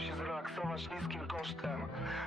się zrelaksować niskim kosztem.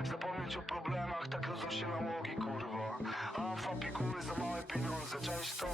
Zapomnieć o problemach, tak rodzą się nałogi, kurwa Alfa pikuły za małe pieniądze, cześć to.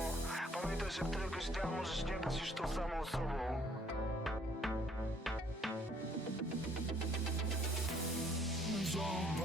Pamiętaj, że któregoś dnia możesz nie być już tą samą osobą.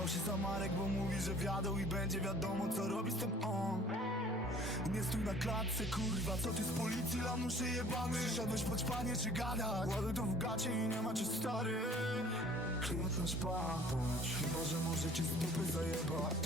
Bał się za Marek, bo mówi, że wiadomo i będzie wiadomo co robi z tym on Nie stój na klatce, kurwa, co ty z policji, lamuszy jebany Szedłeś po ćpanie czy gadać? Ładuj to w gacie i nie ma cię stary. Klient nasz padać Chyba, że może cię z dupy zajebać.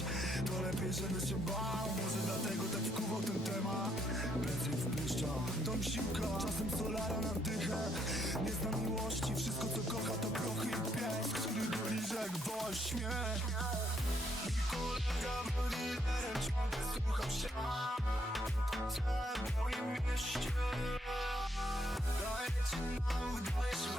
To lepiej, żebyś się bał Może dlatego tak wkuwał ten temat. Więcej w piszczach Dom siłka, czasem solara na wdychę Nie zna miłości, wszystko co kocha to prochy i pies Który go liże jak woła śmiech. Mój kolega był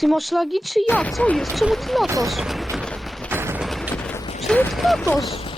ty masz lagi czy ja? Co jest? Czemu ty latasz? Czemu ty latasz?